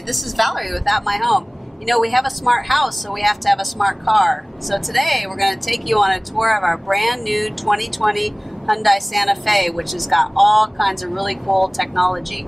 Hi, this is Valerie with AppMyHome. You know, we have a smart house, so we have to have a smart car. So today we're going to take you on a tour of our brand new 2020 Hyundai Santa Fe, which has got all kinds of really cool technology.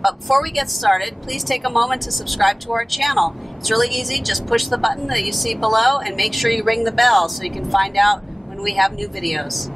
But before we get started, please take a moment to subscribe to our channel. It's really easy. Just push the button that you see below and make sure you ring the bell so you can find out when we have new videos.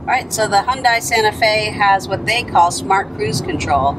All right, so the Hyundai Santa Fe has what they call smart cruise control.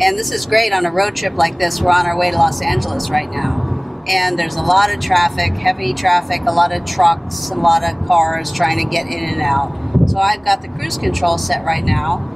And this is great on a road trip like this. We're on our way to Los Angeles right now. And there's a lot of traffic, heavy traffic, a lot of trucks, a lot of cars trying to get in and out. So I've got the cruise control set right now.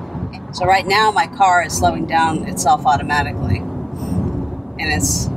So right now my car is slowing down itself automatically. And it's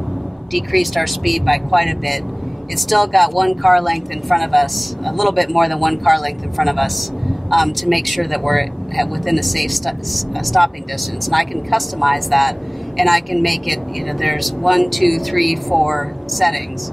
decreased our speed by quite a bit. It's still got one car length in front of us, a little bit more than one car length in front of us um, to make sure that we're within a safe st- stopping distance. And I can customize that and I can make it, you know, there's one, two, three, four settings.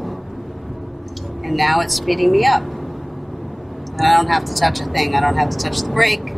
And now it's speeding me up. And I don't have to touch a thing. I don't have to touch the brake.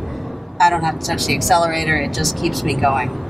I don't have to touch the accelerator. It just keeps me going.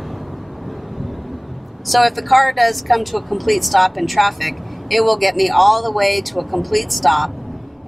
So if the car does come to a complete stop in traffic, it will get me all the way to a complete stop.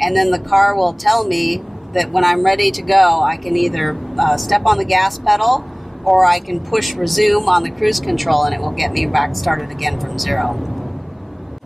And then the car will tell me that when I'm ready to go, I can either uh, step on the gas pedal or I can push resume on the cruise control and it will get me back started again from zero.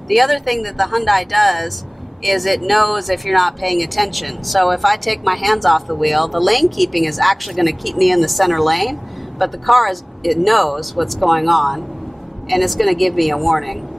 The other thing that the Hyundai does is it knows if you're not paying attention. So if I take my hands off the wheel, the lane keeping is actually going to keep me in the center lane, but the car is it knows what's going on and it's going to give me a warning.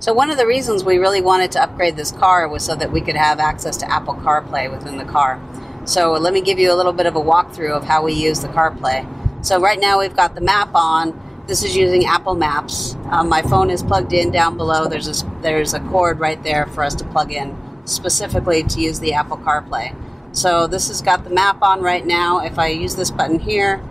So one of the reasons we really wanted to upgrade this car was so that we could have access to Apple CarPlay within the car. So let me give you a little bit of a walkthrough of how we use the CarPlay. So right now we've got the map on. This is using Apple Maps. Um, my phone is plugged in down below. There's a, there's a cord right there for us to plug in specifically to use the Apple CarPlay. So this has got the map on right now. If I use this button here,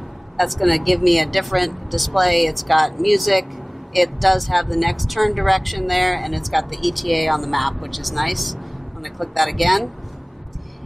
that's going to give me a different display. It's got music, it does have the next turn direction there, and it's got the ETA on the map, which is nice. I'm going to click that again.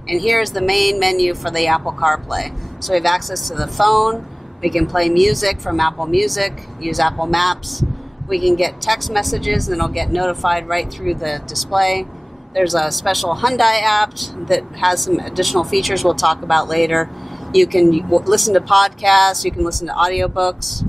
And here's the main menu for the Apple CarPlay. So we have access to the phone. We can play music from Apple Music, use Apple Maps. We can get text messages, and it'll get notified right through the display. There's a special Hyundai app that has some additional features we'll talk about later. You can listen to podcasts, you can listen to audiobooks.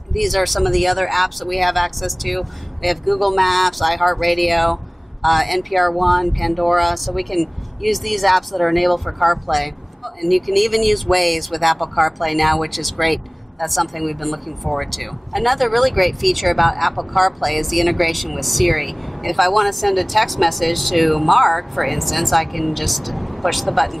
These are some of the other apps that we have access to. We have Google Maps, iHeartRadio, uh, NPR One, Pandora. So we can use these apps that are enabled for CarPlay. And you can even use Waze with Apple CarPlay now, which is great. That's something we've been looking forward to. Another really great feature about Apple CarPlay is the integration with Siri. If I want to send a text message to Mark, for instance, I can just push the button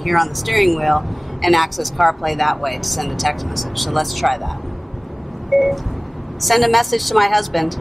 here on the steering wheel and access CarPlay that way to send a text message. So let's try that. Send a message to my husband.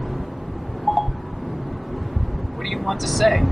What do you want to say?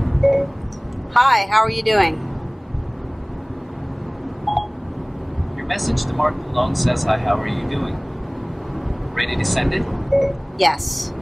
Hi, how are you doing? Your message to Mark Malone says, Hi, how are you doing? Ready to send it? Yes.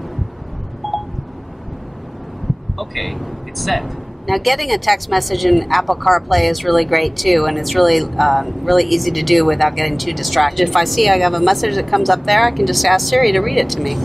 Okay, it's sent. Now, getting a text message in Apple CarPlay is really great too, and it's really, um, really easy to do without getting too distracted. If I see I have a message that comes up there, I can just ask Siri to read it to me.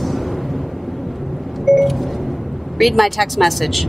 Read my text message.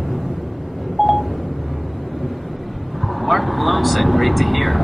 Mark Malone said, Great to hear.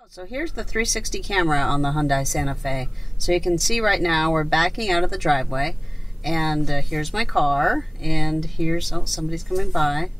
Oh, so here's the 360 camera on the Hyundai Santa Fe. So you can see right now we're backing out of the driveway and uh, here's my car and here's oh somebody's coming by.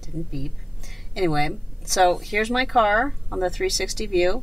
Didn't beep. Anyway so here's my car on the 360 view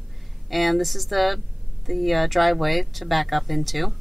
and this is the the uh, driveway to back up into.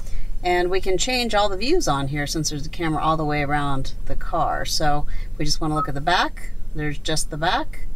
And we can change all the views on here since there's a camera all the way around the car. So we just want to look at the back. There's just the back.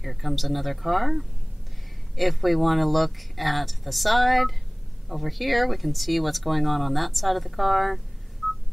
Here comes another car. If we want to look at the side over here we can see what's going on on that side of the car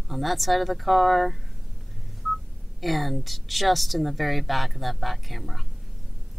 on that side of the car and just in the very back of that back camera.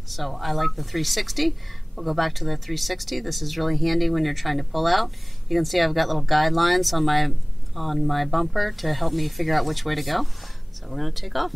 So I like the 360. We'll go back to the 360. This is really handy when you're trying to pull out. You can see I've got little guidelines on my on my bumper to help me figure out which way to go. So we're going to take off.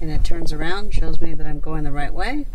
And it turns around, shows me that I'm going the right way.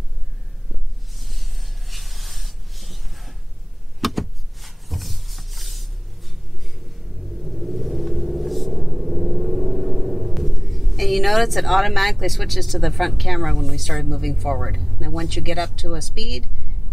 And you notice it automatically switches to the front camera when we started moving forward. Now once you get up to a speed,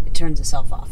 it turns itself off.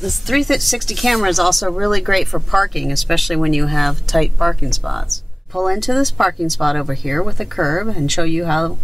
This 360 camera is also really great for parking, especially when you have tight parking spots. Pull into this parking spot over here with a curb and show you how,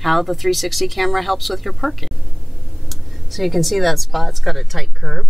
how the 360 camera helps with your parking. So you can see that spot's got a tight curb.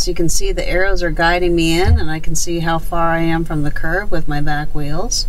So you can see the arrows are guiding me in and I can see how far I am from the curb with my back wheels.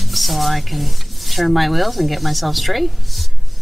So I can turn my wheels and get myself straight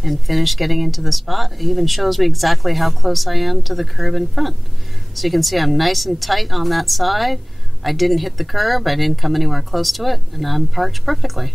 and finish getting into the spot. It even shows me exactly how close I am to the curb in front. So you can see I'm nice and tight on that side. I didn't hit the curb, I didn't come anywhere close to it, and I'm parked perfectly.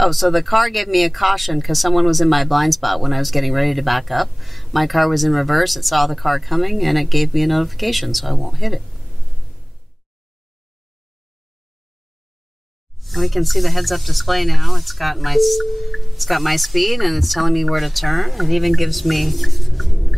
Oh, so the car gave me a caution because someone was in my blind spot when I was getting ready to back up. My car was in reverse, it saw the car coming, and it gave me a notification so I won't hit it. We can see the heads-up display now. It's got my it's got my speed and it's telling me where to turn. It even gives me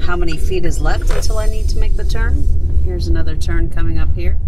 how many feet is left until I need to make the turn. Here's another turn coming up here.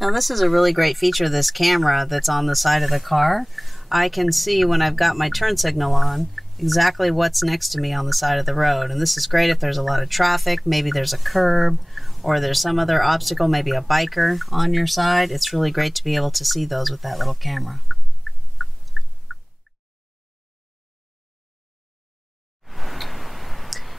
Now this is a really great feature, this camera that's on the side of the car. I can see when I've got my turn signal on exactly what's next to me on the side of the road. And this is great if there's a lot of traffic, maybe there's a curb, or there's some other obstacle, maybe a biker on your side. It's really great to be able to see those with that little camera.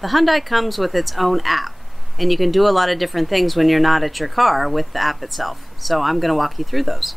The Hyundai comes with its own app, and you can do a lot of different things when you're not at your car with the app itself. So I'm going to walk you through those.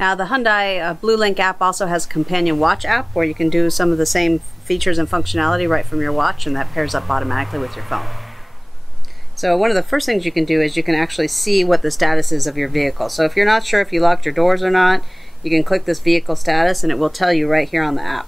Now the Hyundai uh, BlueLink app also has a companion watch app where you can do some of the same features and functionality right from your watch and that pairs up automatically with your phone. So one of the first things you can do is you can actually see what the status is of your vehicle. So if you're not sure if you locked your doors or not, you can click this vehicle status and it will tell you right here on the app.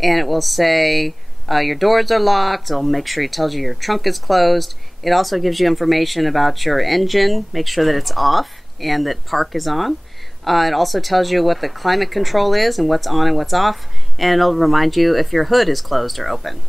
And it will say uh, your doors are locked. It'll make sure it tells you your trunk is closed. It also gives you information about your engine. Make sure that it's off and that park is on. Uh, it also tells you what the climate control is and what's on and what's off, and it'll remind you if your hood is closed or open.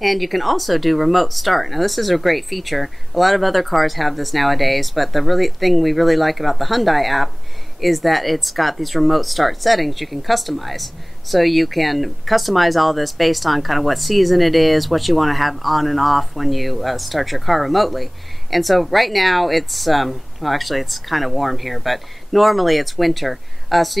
And you can also do remote start. Now this is a great feature. A lot of other cars have this nowadays, but the really thing we really like about the Hyundai app is that it's got these remote start settings you can customize. So you can customize all this based on kind of what season it is, what you want to have on and off when you uh, start your car remotely. And so right now it's, um, well actually it's kind of warm here, but normally it's winter. Uh, so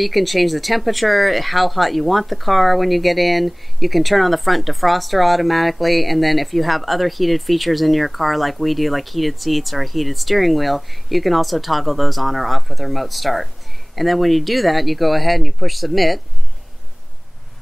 you can change the temperature, how hot you want the car when you get in. You can turn on the front defroster automatically. And then if you have other heated features in your car like we do, like heated seats or a heated steering wheel, you can also toggle those on or off with a remote start. And then when you do that, you go ahead and you push submit.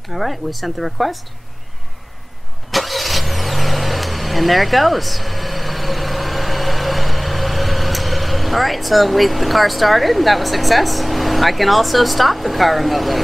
All right, we sent the request. And there it goes. All right, so we, the car started, that was success. I can also stop the car remotely.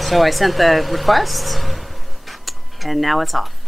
So I sent the request and now it's off.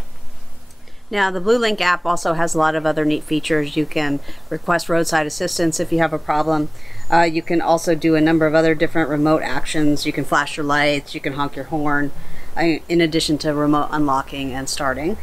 Now, the Blue Link app also has a lot of other neat features. You can request roadside assistance if you have a problem. Uh, you can also do a number of other different remote actions. You can flash your lights, you can honk your horn, uh, in addition to remote unlocking and starting.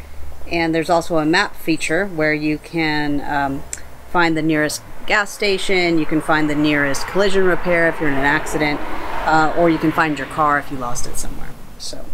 And there's also a map feature where you can um, find the nearest gas station, you can find the nearest collision repair if you're in an accident, uh, or you can find your car if you lost it somewhere. So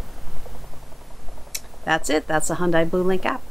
that's it. That's the Hyundai Blue Link app.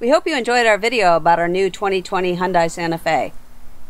We hope you enjoyed our video about our new 2020 Hyundai Santa Fe.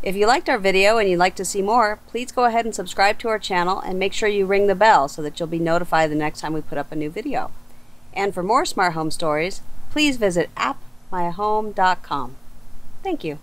If you liked our video and you'd like to see more, please go ahead and subscribe to our channel and make sure you ring the bell so that you'll be notified the next time we put up a new video. And for more smart home stories, please visit appmyhome.com. Thank you.